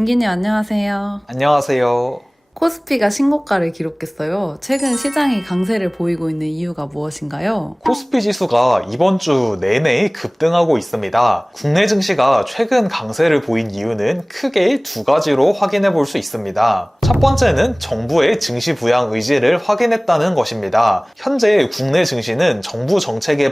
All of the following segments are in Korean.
김기님 안녕하세요. 안녕하세요. 코스피가 신고가를 기록했어요. 최근 시장이 강세를 보이고 있는 이유가 무엇인가요? 코스피 지수가 이번 주 내내 급등하고 있습니다. 국내 증시가 최근 강세를 보인 이유는 크게 두 가지로 확인해 볼 수 있습니다. 첫 번째는 정부의 증시 부양 의지를 확인했다는 것입니다. 현재 국내 증시는 정부 정책의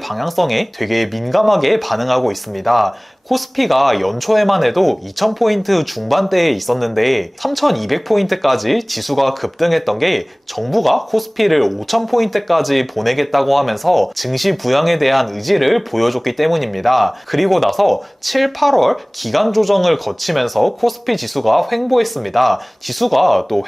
방향성에 되게 민감하게 반응하고 있습니다. 코스피가 연초에만 해도 2000포인트 중반대에 있었는데 3200포인트까지 지수가 급등했던 게 정부가 코스피를 5000포인트까지 보내겠다고 하면서 증시 부양에 대한 의지를 보여줬기 때문입니다. 그리고 나서 7, 8월 기간 조정을 거치면서 코스피 지수가 횡보했습니다. 지수가 또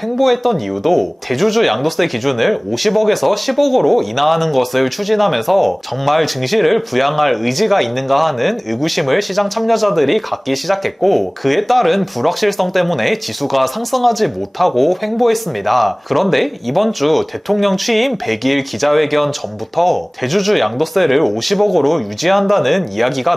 횡보했던 이유도 대주주 양도세 기준을 50억에서 10억으로 인하하는 것을 추진하면서 정말 증시를 부양할 의지가 있는가 하는 의구심을 시장 참여자들이 갖기 시작했고 그에 따른 불확실성 때문에 지수가 상승하지 못하고 횡보했습니다. 그런데 이번 주 대통령 취임 100일 기자회견 전부터 대주주 양도세를 50억으로 유지한다는 이야기가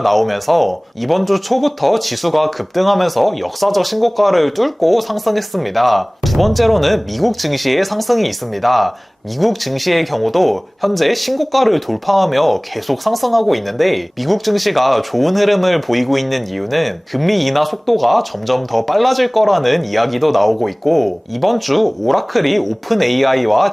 나오면서 이번 주 초부터 지수가 급등하면서 역사적 신고가를 뚫고 상승했습니다. 두 번째로는 미국 증시의 상승이 있습니다. 미국 증시의 경우도 현재 신고가를 돌파하며 계속 상승하고 있는데 미국 증시가 좋은 흐름을 보이고 있는 이유는 금리 인하 속도가 점점 더 빨라질 거라는 이야기도 나오고 있고 이번 주 오라클이 오픈 AI와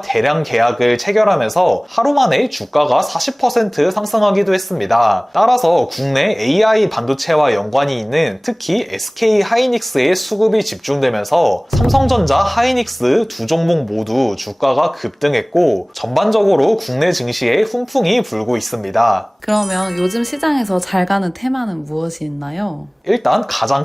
대량 계약을 체결하면서 하루 만에 주가가 40% 상승하기도 했습니다. 따라서 국내 AI 반도체와 연관이 있는 특히 SK 하이닉스의 수급이 집중되면서 삼성전자, 하이닉스 두 종목 모두 주가가 급등했고 했고 전반적으로 국내 증시에 훈풍이 불고 있습니다. 그러면 요즘 시장에서 잘 가는 테마는 무엇이 있나요? 일단 가장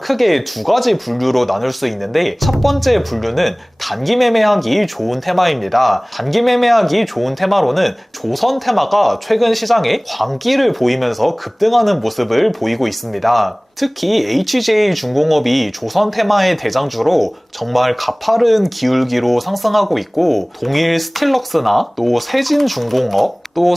크게 두 가지 분류로 나눌 수 있는데 첫 번째 분류는 단기 매매하기 좋은 테마입니다. 단기 매매하기 좋은 테마로는 조선 테마가 최근 시장에 광기를 보이면서 급등하는 모습을 보이고 있습니다. 특히 HJ 중공업이 조선 테마의 대장주로 정말 가파른 기울기로 상승하고 있고 동일 스틸럭스나 또 세진 중공업 또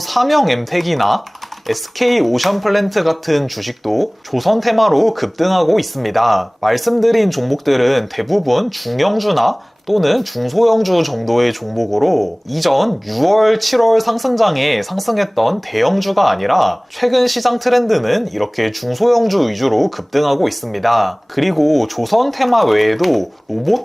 삼영 엠텍이나 SK 오션 플랜트 같은 주식도 조선 테마로 급등하고 있습니다. 말씀드린 종목들은 대부분 중형주나 또는 중소형주 정도의 종목으로 이전 6월, 7월 상승장에 상승했던 대형주가 아니라 최근 시장 트렌드는 이렇게 중소형주 위주로 급등하고 있습니다. 그리고 조선 테마 외에도 로봇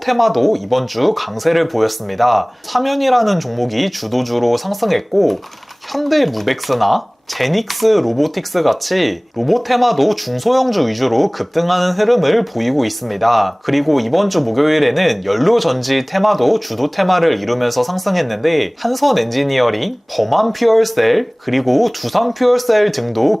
테마도 이번 주 강세를 보였습니다. 사면이라는 종목이 주도주로 상승했고 현대무백스나 제닉스 로보틱스 같이 로봇 테마도 중소형주 위주로 급등하는 흐름을 보이고 있습니다. 그리고 이번 주 목요일에는 연료 전지 테마도 주도 테마를 이루면서 상승했는데 한선 엔지니어링, 범한 퓨얼셀, 그리고 두산 퓨얼셀 등도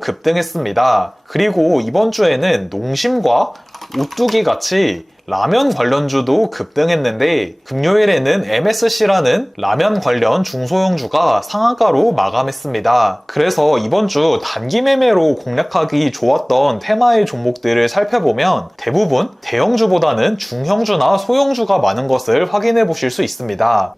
급등했습니다. 그리고 이번 주에는 농심과 오뚜기 같이 라면 관련주도 급등했는데 금요일에는 MSC라는 라면 관련 중소형주가 상한가로 마감했습니다. 그래서 이번 주 단기 매매로 공략하기 좋았던 테마의 종목들을 살펴보면 대부분 대형주보다는 중형주나 소형주가 많은 것을 확인해 보실 수 있습니다.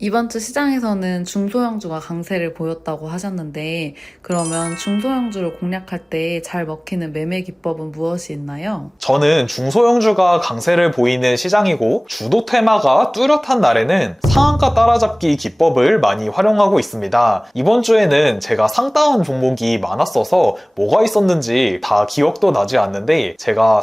이번 주 시장에서는 중소형주가 강세를 보였다고 하셨는데 그러면 중소형주를 공략할 때 잘 먹히는 매매 기법은 무엇이 있나요? 저는 중소형주가 강세를 보이는 시장이고 주도 테마가 뚜렷한 날에는 상한가 따라잡기 기법을 많이 활용하고 있습니다. 이번 주에는 제가 상따운 종목이 많았어서 뭐가 있었는지 다 기억도 나지 않는데 제가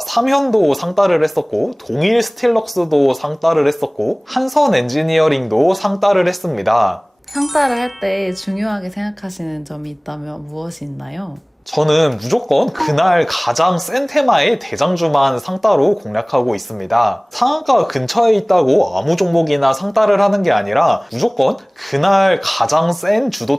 삼현도 상따를 했었고 동일 스틸럭스도 상따를 했었고 한선 엔지니어링도 상따를 했습니다. 상따를 할 때 중요하게 생각하시는 점이 있다면 무엇이 있나요? 저는 무조건 그날 가장 센 테마의 대장주만 상따로 공략하고 있습니다. 상한가 근처에 있다고 아무 종목이나 상따를 하는 게 아니라 무조건 그날 가장 센 주도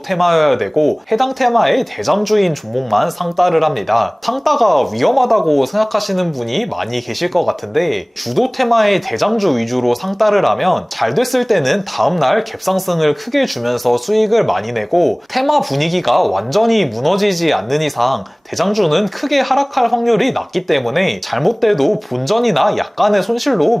테마여야 되고 해당 테마의 대장주인 종목만 상따를 합니다. 상따가 위험하다고 생각하시는 분이 많이 계실 것 같은데 주도 테마의 대장주 위주로 상따를 하면 잘 됐을 때는 다음날 갭상승을 크게 주면서 수익을 많이 내고 테마 분위기가 완전히 무너지지 않는 이상 이상 대장주는 크게 하락할 확률이 낮기 때문에 잘못돼도 본전이나 약간의 손실로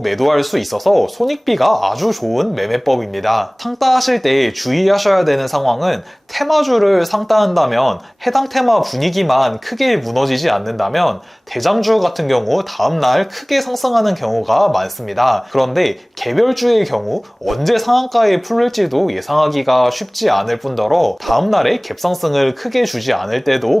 매도할 수 있어서 손익비가 아주 좋은 매매법입니다. 상따하실 때 주의하셔야 되는 상황은 테마주를 상따한다면 해당 테마 분위기만 크게 무너지지 않는다면 대장주 같은 경우 다음날 크게 상승하는 경우가 많습니다. 그런데 개별주의 경우 언제 상한가에 풀릴지도 예상하기가 쉽지 않을 뿐더러 다음날에 갭상승을 크게 주지 않을 때도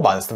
많습니다.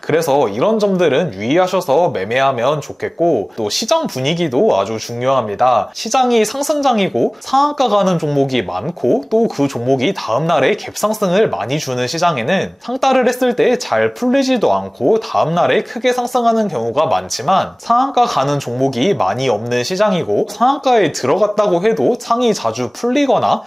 그래서 이런 점들은 유의하셔서 매매하면 좋겠고 또 시장 분위기도 아주 중요합니다. 시장이 상승장이고 상한가 가는 종목이 많고 또 그 종목이 다음날에 갭상승을 많이 주는 시장에는 상따를 했을 때 잘 풀리지도 않고 다음날에 크게 상승하는 경우가 많지만 상한가 가는 종목이 많이 없는 시장이고 상한가에 들어갔다고 해도 상이 자주 풀리거나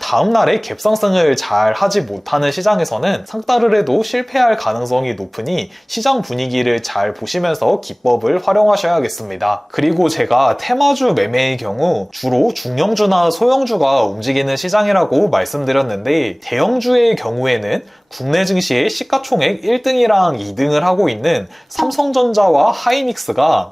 다음날에 갭상승을 잘 하지 못하는 시장에서는 상따를 해도 실패할 가능성이 높으니 시장 분위기를 잘 보시면서 기법을 활용하셔야겠습니다. 그리고 제가 테마주 매매의 경우 주로 중형주나 소형주가 움직이는 시장이라고 말씀드렸는데 대형주의 경우에는 국내 증시의 시가총액 1등이랑 2등을 하고 있는 삼성전자와 하이닉스가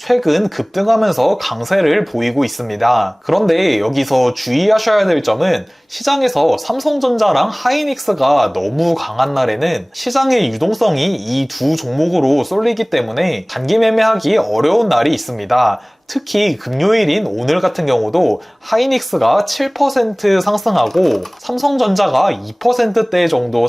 최근 급등하면서 강세를 보이고 있습니다. 그런데 여기서 주의하셔야 될 점은 시장에서 삼성전자랑 하이닉스가 너무 강한 날에는 시장의 유동성이 이 두 종목으로 쏠리기 때문에 단기 매매하기 어려운 날이 있습니다. 특히 금요일인 오늘 같은 경우도 하이닉스가 7% 상승하고 삼성전자가 2%대 정도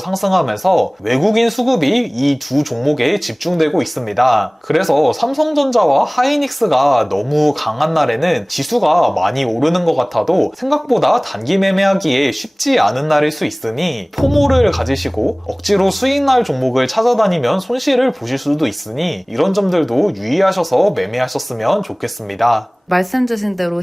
상승하면서 외국인 수급이 이 두 종목에 집중되고 있습니다. 그래서 삼성전자와 하이닉스가 너무 강한 날에는 지수가 많이 오르는 것 같아도 생각보다 단기 매매하기에 쉽지 않은 날일 수 있으니 포모를 가지시고 억지로 수익날 종목을 찾아다니면 손실을 보실 수도 있으니 이런 점들도 유의하셔서 매매하셨으면 좋겠습니다. 是的。 말씀 주신 대로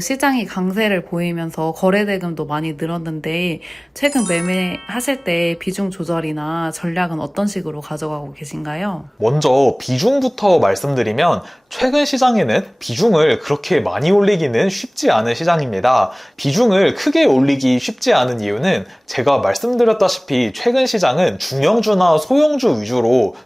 시장이 강세를 보이면서 거래 대금도 많이 늘었는데 최근 매매하실 때 비중 조절이나 전략은 어떤 식으로 가져가고 계신가요? 먼저 비중부터 말씀드리면 최근 시장에는 비중을 그렇게 많이 올리기는 쉽지 않은 시장입니다. 비중을 크게 올리기 쉽지 않은 이유는 제가 말씀드렸다시피 최근 시장은 중형주나 소형주 위주로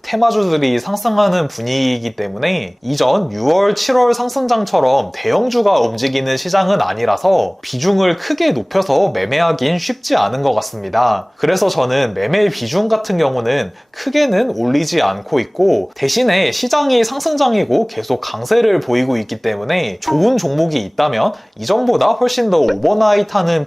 테마주들이 상승하는 분위기이기 때문에 이전 6월, 7월 상승장처럼 대형 주가 움직이는 시장은 아니라서 비중을 크게 높여서 매매하긴 쉽지 않은 것 같습니다. 그래서 저는 매매 비중 같은 경우는 크게는 올리지 않고 있고 대신에 시장이 상승장이고 계속 강세를 보이고 있기 때문에 좋은 종목이 있다면 이전보다 훨씬 더 오버나잇하는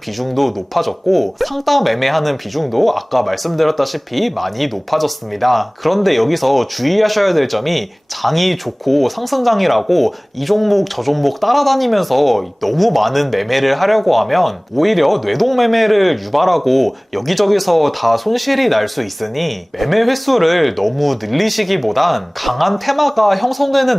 비중도 높아졌고 상따 매매하는 비중도 아까 말씀드렸다시피 많이 높아졌습니다. 그런데 여기서 주의하셔야 될 점이 장이 좋고 상승장이라고 이 종목 저 종목 따라 다니면서 너무 많은 매매를 하려고 하면 오히려 뇌동 매매를 유발하고 여기저기서 다 손실이 날 수 있으니 매매 횟수를 너무 늘리시기보단 강한 테마가 형성되는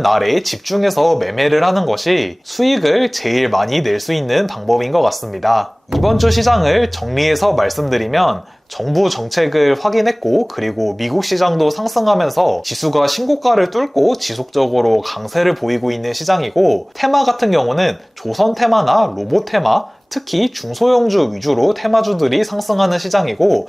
날에 집중해서 매매를 하는 것이 수익을 제일 많이 낼 수 있는 방법인 것 같습니다. 이번 주 시장을 정리해서 말씀드리면 정부 정책을 확인했고 그리고 미국 시장도 상승하면서 지수가 신고가를 뚫고 지속적으로 강세를 보이고 있는 시장이고 테마 같은 경우는 조선 테마나 로봇 테마 특히 중소형주 위주로 테마주들이 상승하는 시장이고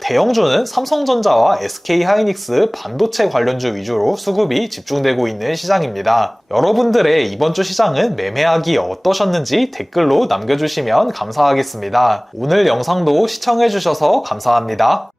대형주는 삼성전자와 SK 하이닉스 반도체 관련주 위주로 수급이 집중되고 있는 시장입니다. 여러분들의 이번 주 시장은 매매하기 어떠셨는지 댓글로 남겨주시면 감사하겠습니다. 오늘 영상도 시청해주셔서 감사합니다.